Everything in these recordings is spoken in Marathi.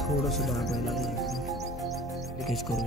थोड़ा सा डार्क पहला भी कैच करो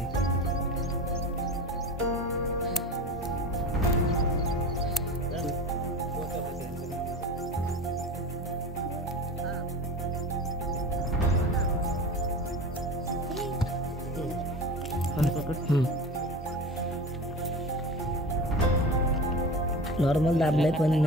नॉर्मल दाबलंय पण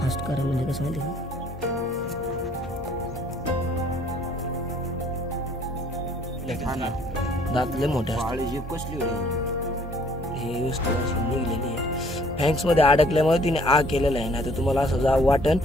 फास्ट करा म्हणजे कसं माहिती दात लय मोठे कसली हे व्यवस्थित अशी निघलेली आहे. फँक्समध्ये अडकल्यामुळे तिने आ केलेला आहे. ना तर तुम्हाला असं जा वाटन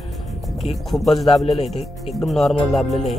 की खूपच दाबलेलं आहे ते. एकदम नॉर्मल दाबलेलं आहे.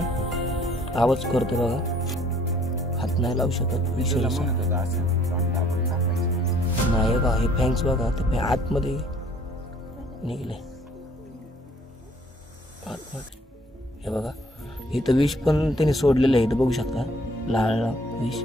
आवाज करतो बघा. हात नाही लावू शकत. विषय. नाही बघा हे फँक्स बघा. ते आतमध्ये निघले. आतमध्ये. हे बघा. इथं विष पण त्याने सोडलेलं आहे. इथं बघू शकता. लाल विश विष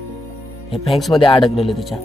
हे फँक्समध्ये अडकलेले त्याच्या.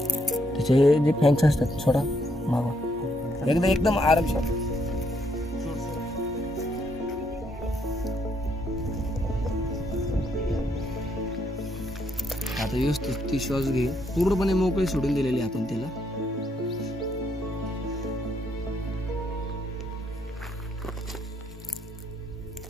त्याचे जे फँक्स असतात सोडा मागं एकदम एकदम आरामशीर आता व्यवस्थित ती श्वास घे. पूर्णपणे मोकळी सोडून दिलेली आहे आपण तिला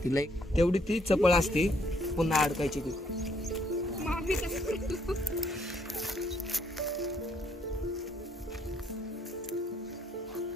तिला तेवढी ती चपळ असते पुन्हा अडकायची ती.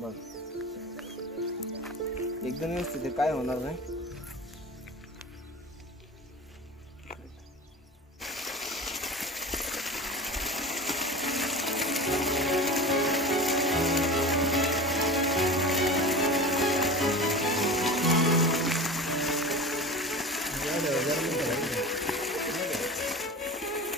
बघ. एकदम व्यवस्थित काय होणार नाही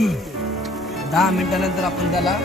दहा मिनिटानंतर आपण त्याला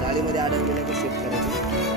जाळीमध्ये अडकलेल्या शिफ्ट करायचं